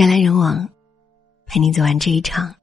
人来人往，陪你走完这一场。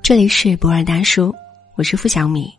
这里是博尔大叔，我是付小米。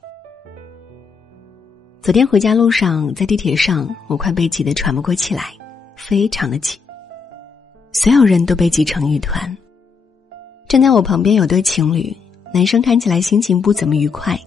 昨天回家路上，在地铁上，我快被挤得喘不过气来，非常的挤。所有人都被挤成一团。站在我旁边有对情侣，男生看起来心情不怎么愉快，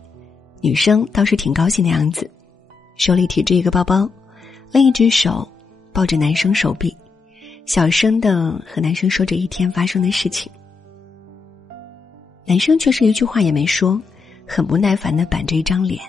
女生倒是挺高兴的样子，手里提着一个包包，另一只手抱着男生手臂。小声的和男生说着一天发生的事情，男生却是一句话也没说，很不耐烦的板着一张脸，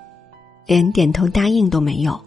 连点头答应都没有。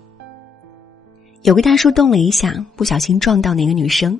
有个大叔动了一下，不小心撞到那个女生，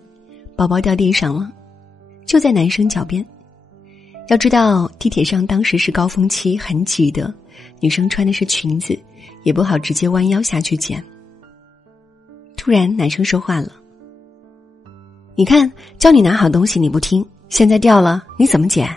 包包掉地上了，就在男生脚边。要知道地铁上当时是高峰期，很挤的，女生穿的是裙子，也不好直接弯腰下去捡。突然，男生说话了。你看，叫你拿好东西你不听，现在掉了你怎么捡？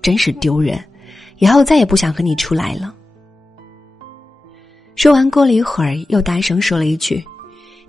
真是丢人！以后再也不想和你出来了。说完，过了一会儿，又大声说了一句：“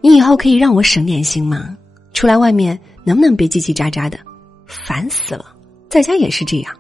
你以后可以让我省点心吗？出来外面能不能别叽叽喳喳的？烦死了！在家也是这样。”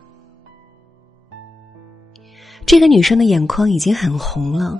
这个女生的眼眶已经很红了，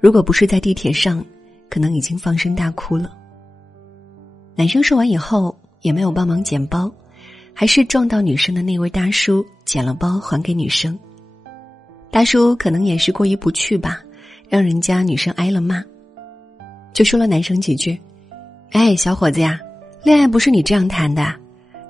如果不是在地铁上，可能已经放声大哭了。男生说完以后。也没有帮忙捡包，还是撞到女生的那位大叔捡了包还给女生。大叔可能也是过意不去吧，让人家女生挨了骂，就说了男生几句：“哎，小伙子呀，恋爱不是你这样谈的，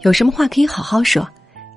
有什么话可以好好说，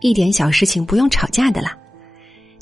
一点小事情不用吵架的啦。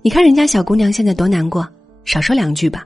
你看人家小姑娘现在多难过，少说两句吧。”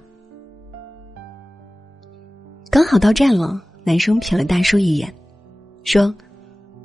刚好到站了，男生瞥了大叔一眼，说。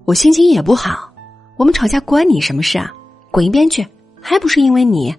我心情也不好，我们吵架关你什么事啊？滚一边去！还不是因为你。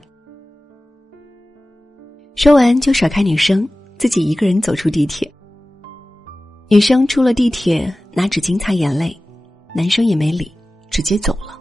说完就甩开女生，自己一个人走出地铁。女生出了地铁，拿纸巾擦眼泪，男生也没理，直接走了。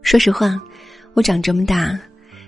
说实话，我长这么大，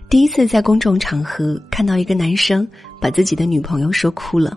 第一次在公众场合看到一个男生把自己的女朋友说哭了，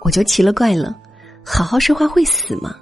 我就奇了怪了。好好说话会死吗？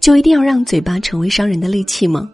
就一定要让嘴巴成为伤人的利器吗？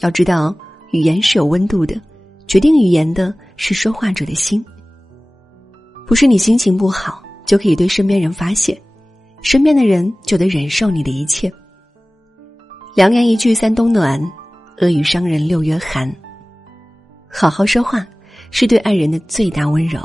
要知道，语言是有温度的，决定语言的是说话者的心。不是你心情不好就可以对身边人发泄，身边的人就得忍受你的一切。良言一句三冬暖，恶语伤人六月寒。好好说话，是对爱人的最大温柔。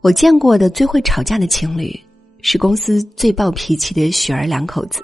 我见过的最会吵架的情侣。是公司最暴脾气的雪儿两口子。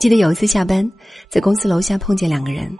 记得有一次下班，在公司楼下碰见两个人，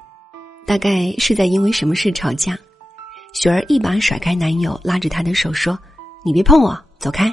大概是在因为什么事吵架。雪儿一把甩开男友，拉着他的手说：“你别碰我，走开。”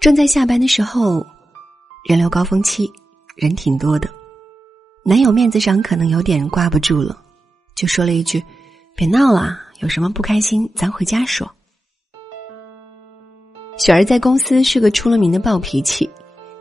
正在下班的时候，人流高峰期，人挺多的，男友面子上可能有点挂不住了，就说了一句：“别闹了，有什么不开心，咱回家说。”雪儿在公司是个出了名的暴脾气，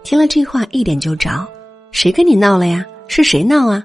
听了这话一点就着。谁跟你闹了呀？是谁闹啊？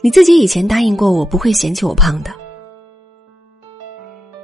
你自己以前答应过我不会嫌弃我胖的。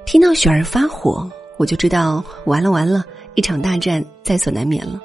听到雪儿发火，我就知道完了完了，一场大战在所难免了。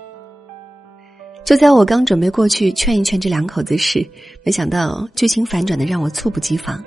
就在我刚准备过去劝一劝这两口子时，没想到剧情反转的让我猝不及防。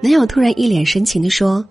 男友突然一脸深情的说：“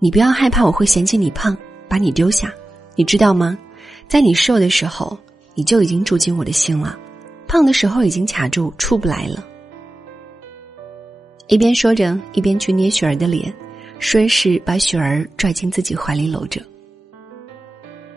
你不要害怕，我会嫌弃你胖。”把你丢下，你知道吗？在你瘦的时候，你就已经住进我的心了；胖的时候已经卡住，出不来了。一边说着，一边去捏雪儿的脸，顺势把雪儿拽进自己怀里搂着。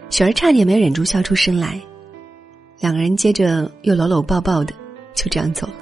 雪儿差点没忍住笑出声来。两个人接着又搂搂抱抱的，就这样走了。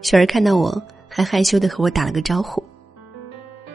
雪儿看到我，还害羞的和我打了个招呼。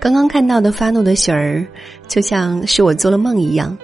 刚刚看到的发怒的雪儿，就像是我做了梦一样。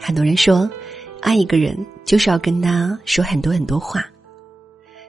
很多人说，爱一个人就是要跟他说很多很多话，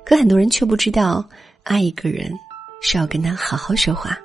可很多人却不知道，爱一个人是要跟他好好说话。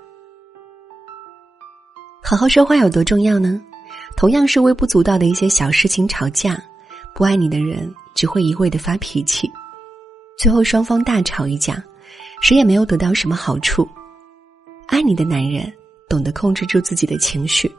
好好说话有多重要呢？同样是微不足道的一些小事情吵架，不爱你的人只会一味的发脾气，最后双方大吵一架，谁也没有得到什么好处。爱你的男人懂得控制住自己的情绪，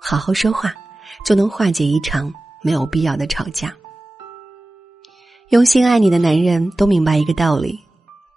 好好说话，就能化解一场没有必要的吵架。用心爱你的男人都明白一个道理：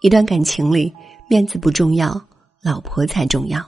一段感情里，面子不重要，老婆才重要。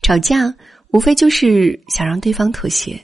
吵架无非就是想让对方妥协，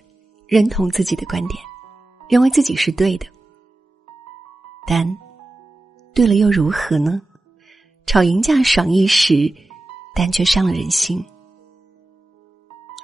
认同自己的观点，认为自己是对的。但，对了又如何呢？吵赢架爽一时，但却伤了人心。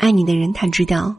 爱你的人，他知道，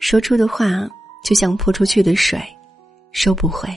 说出的话就像泼出去的水。收不回，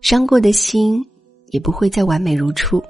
伤过的心也不会再完美如初。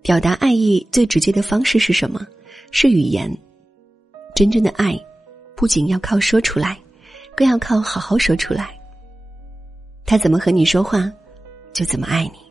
表达爱意最直接的方式是什么？是语言。真正的爱，不仅要靠说出来，更要靠好好说出来。他怎么和你说话，就怎么爱你。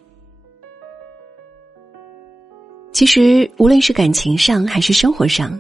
其实，无论是感情上还是生活上，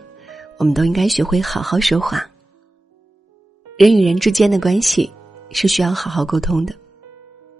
我们都应该学会好好说话。人与人之间的关系。是需要好好沟通的。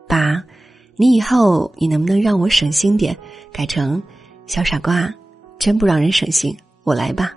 把“你以后你能不能让我省心点”改成“小傻瓜，真不让人省心，我来吧。”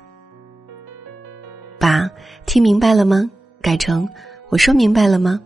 把“听明白了吗”改成“我说明白了吗”。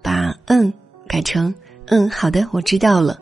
把“嗯”改成“嗯，好的，我知道了。”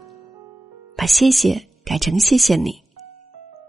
把“谢谢”改成“谢谢你”。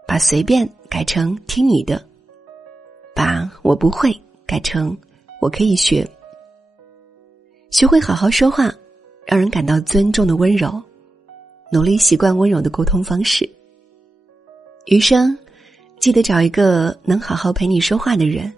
把“随便”改成“听你的”。把我不会改成“我可以学”。学会好好说话，让人感到尊重的温柔，努力习惯温柔的沟通方式。余生，记得找一个能好好陪你说话的人。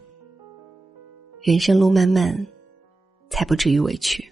人生路漫漫，才不至于委屈。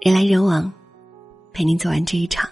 人来人往，陪你走完这一场。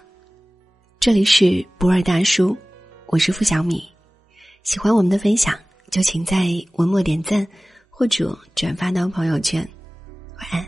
这里是不二大叔，我是付小米。喜欢我们的分享，就请在文末点赞，或者转发到朋友圈。晚安。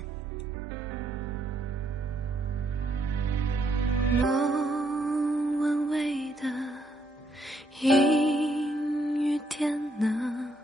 莫问为的阴雨天呢？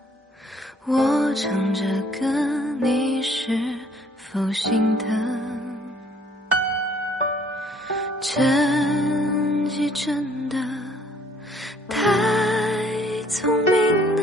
我唱着歌，你是否心疼？成绩真的太。聪明了，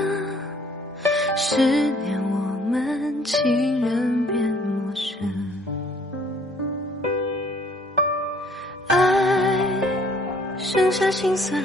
十年我们情人变陌生，爱剩下心酸，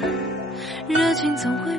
热情总会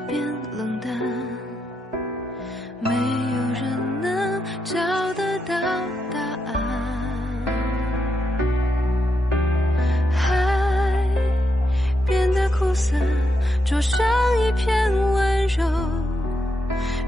灼伤一片温。柔，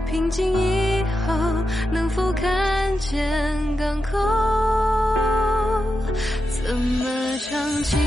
平静以后，能否看见港口？怎么唱情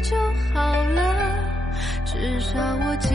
就好了。至少我记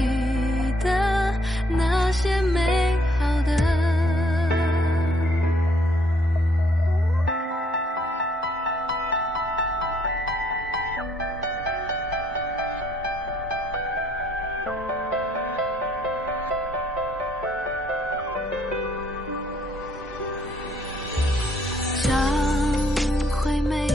得那些美好的。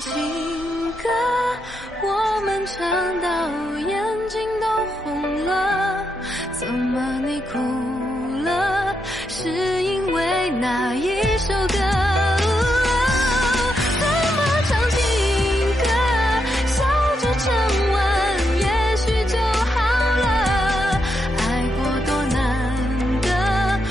情歌我们唱到眼睛都红了怎么你哭？